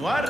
Continuar.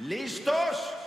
¿Listos?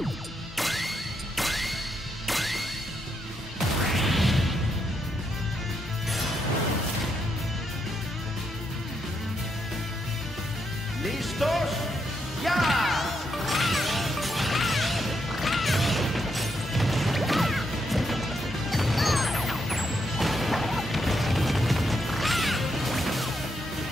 you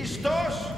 ¿Listos?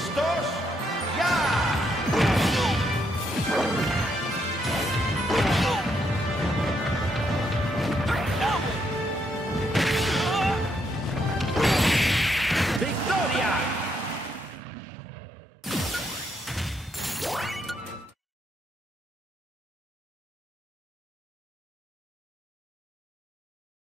¿Listos? ¡Ya!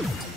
you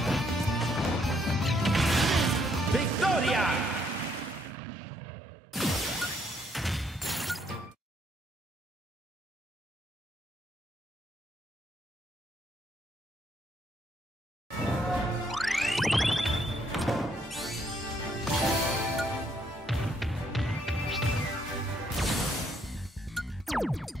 you.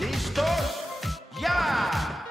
¿Listos? ¡Ya!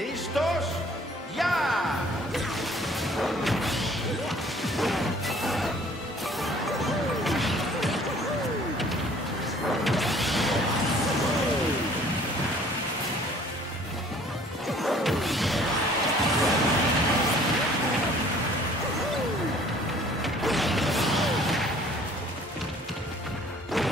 ¿Listos? ¡Ya!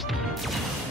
¿Listos?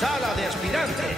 Sala de aspirantes.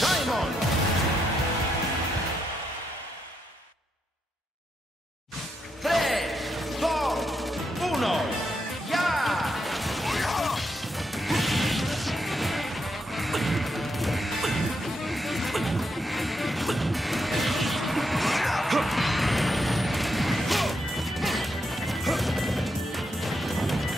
Simon.